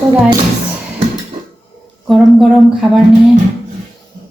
তো গাইস গরম গরম খাবার নিয়ে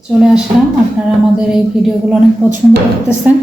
চলে আসলাম। আপনারা আমাদের এই ভিডিওগুলো অনেক পছন্দ করতেছেন।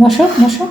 বসো বসো।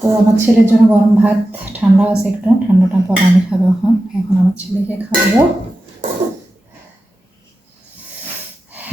তো আমার ছেলের জন্য গরম ভাত, ঠান্ডা আছে একটু, ঠান্ডাটা পর আমি খাব এখন। এখন আমার ছেলেকে খাওয়াবো।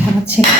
আমার ছেলে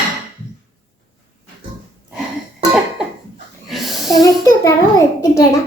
একটু দাঁড়াও, একটু দাঁড়া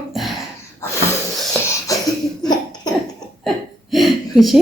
খুশি?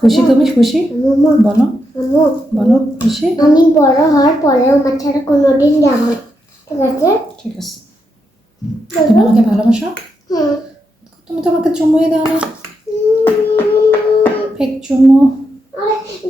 খুশি তুমি? খুশি? বলো। বলো খুশি? আমি বড় হওয়ার পরেও আমার ছাড়া কোনোদিন যাব ঠিক আছে? ঠিক আছে। তুমি আমাকে ভালোবাসো? তুমি তো আমাকে চুমুই দাও না। এক চুমু।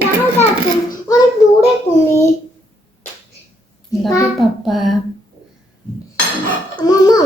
দাঁড়াও দাঁড়াও অনেক দূরে তুমি। লাভ পাপা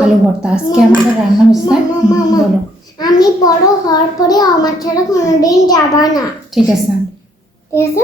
আলু ভর্তা আজকে আমাদের রান্না হয়েছে। বলো। আমি বড় হওয়ার পরে আমার ছাড়া কোনোদিন যাবা না। ঠিক আছে। ঠিক আছে?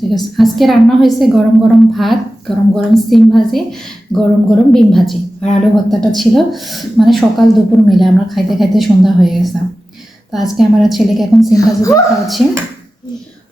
ঠিক আছে। আজকে রান্না হয়েছে গরম গরম ভাত গরম গরম সিম ভাজি গরম গরম ডিম ভাজি। আর আলু ভর্তাটা ছিল মানে সকাল দুপুর মিলে আমরা খাইতে খাইতে সন্ধ্যা হয়ে গেছে। তো আজকে আমার ছেলেকে এখন সিম ভাজি দিয়ে খাওয়াচ্ছি।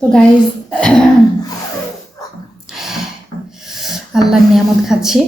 তো গাইজ আল্লাহর নিয়ামত খাচ্ছি।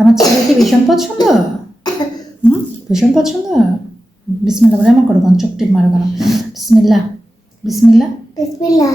আমার ছেলে কি ভীষণ পছন্দ? ভীষণ পছন্দ? বিসমিল্লা বলে আমার করো কেন চোখ টিপ মারো কেন? বিসমিল্লা বিসমিল্লা বিসমিল্লাহ।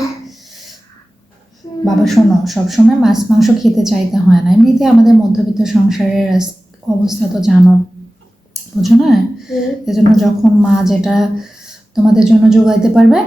বাবা শোনো সবসময় মাছ মাংস খেতে চাইতে হয় না। এমনিতে আমাদের মধ্যবিত্ত সংসারের অবস্থা তো জানো বুঝো না? এজন্য যখন মা যেটা তোমাদের জন্য যোগাইতে পারবে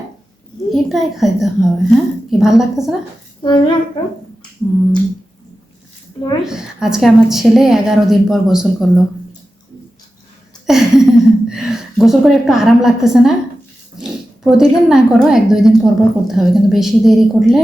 এটাই খাইতে হবে হ্যাঁ? কি ভালো লাগতেছে না? আজকে আমার ছেলে এগারো দিন পর গোসল করল। গোসল করে একটু আরাম লাগতেছে না? প্রতিদিন না করো এক দুই দিন পর পর করতে হবে কিন্তু বেশি দেরি করলে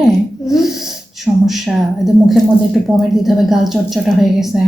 সমস্যা। এদের মুখের মধ্যে একটু পমেট দিতে হবে গাল চটচটা হয়ে গেছে।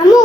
আমু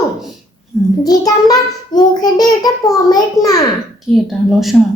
যেটা আমরা মুখে দিই এটা পমেট না। কি এটা লোশন?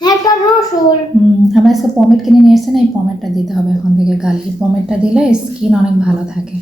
হ্যাঁ এটা রসুন। হুম আমরা আজকে পমেট কিনে নিয়ে এসেছি না এই পমেটটা দিতে হবে এখন থেকে গালে। পমেটটা দিলে স্কিন অনেক ভালো থাকে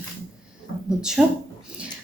বুঝছ?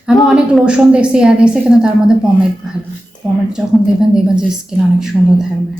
আমি অনেক লোশন দেখছি ইয়া দেখছি কিন্তু তার মধ্যে পমেট ভালো। পমেট যখন দেবেন দেখবেন যে স্কিন অনেক সুন্দর থাকবে।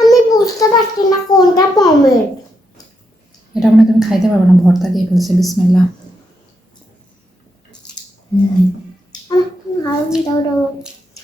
আমু বুঝতে পারছি না কোনটা পমেট এটা মানে তুমি খাইতে পারবে না ভর্তা দিয়ে ফেলছে বিসমিল্লা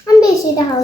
আমি বেশি দাও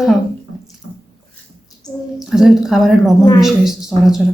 আসলে খাবারের লবণ বেশি চড়াচড়া।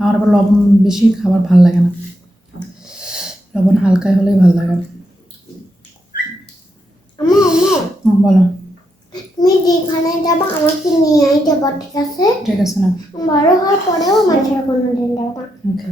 আমার আবার লবণ বেশি খাবার ভালো লাগে না। লবণ হালকায় হলেই ভালো লাগে। বলো। তুমি যেখানে যাব আমাকে নিয়ে আইতে পারো ঠিক আছে? ঠিক আছে না। বড় হওয়ার পরেও মাঝে কোনোদিন যাব না। ওকে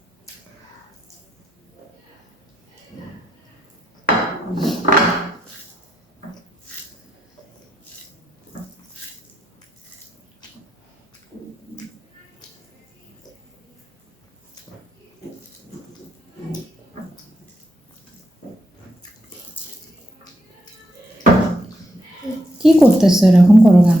কি করতেছো এরকম করো কেন?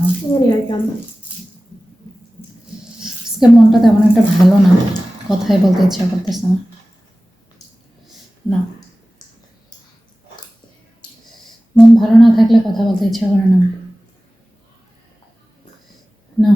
আজকে মনটা তেমন একটা ভালো না, কথাই বলতে ইচ্ছা করতেছে না। না। মন ভালো না থাকলে কথা বলতে ইচ্ছা করে না। না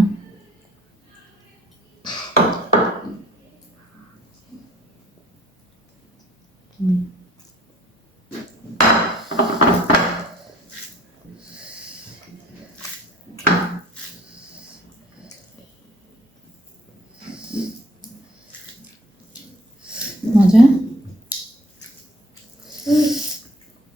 হুম।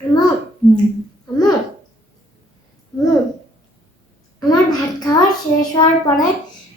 আম্মু আম্মু আমার ভাত খাওয়া শেষ হওয়ার পরে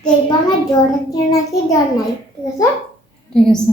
দেখব আমার জ্বর হচ্ছে নাকি জ্বর নাই ঠিক আছে? ঠিক আছে।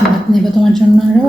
ভাত নেবে তোমার জন্য আরও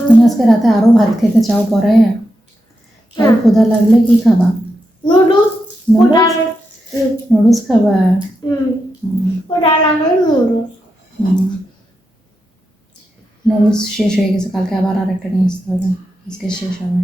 তুমি আজকে রাতে আরও ভাত খেতে চাও পরে পরে ক্ষুধা লাগলে কি খাবা নুডলস ওটা নুডলস খাবা হুম হুম, ওটা লাগলে নুডলস হুম। নুডলস শেষ হয়ে গেছে কালকে আবার আর একটা নিয়ে আসতে হবে আজকে শেষ হবে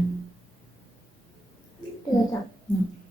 ঠিক আছে হুম। খাব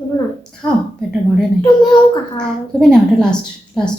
না? খাও পেটটা ভরে নেই তুমিও খাও। তুমি না ওটা লাস্ট লাস্ট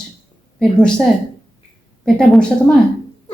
পেট ভরছে? পেটটা ভরছে তোমার?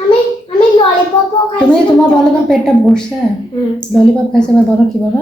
আমি আমি ললিপপও তুমি তোমার বলো তোমার পেটটা ভরছে? ললিপপ খাইছে এবার বলো কি বাবা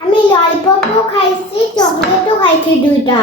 আমি ললিপপও খাইছি চকলেটও খাইছি দুইটা।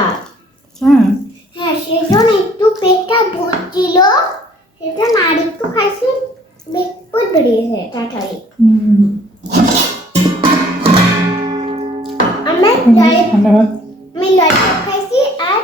হ্যাঁ হ্যাঁ সেজন্য একটু পেটটা ভরছিল। সেটা আর একটু খাইছি। পেট বেরিয়েছে তাড়াতাড়ি। হুম। ঠান্ডা ভাত আমি ললিপপ খাইছি আর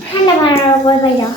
ঠান্ডা ভাড়ার উপর পাইলাম।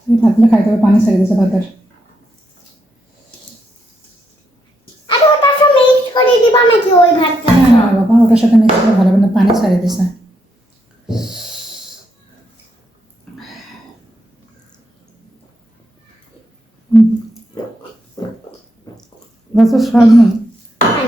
তুমি ভাতগুলো খাইতে হবে পানি ছেড়ে দিয়েছে ভাতের। আর ওটার সঙ্গে মিক্স করে দিবা নাকি ওই ভাতটা? না না বাবা ওটার সাথে মিক্স করে ভালো না পানি ছেড়ে দিয়েছে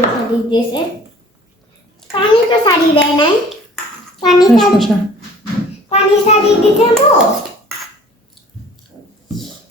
ছাড়িয়ে দিয়েছে পানি তো ছাড়িয়ে দেয় নাই পানি শেষ ছাড়ি- কষা পানি ছাড়িয়ে দিতে মো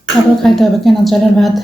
তারপর খাইতে হবে কেনা চালের ভাত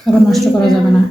খাবার নষ্ট করা যাবে না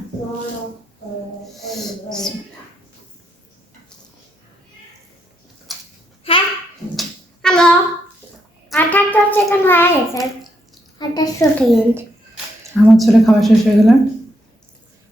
আমার ছেলে খাওয়া শেষ হয়ে গেলে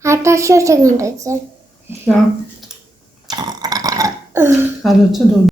আঠাশশো সেকেন্ড হয়েছে 가르쳐 놓은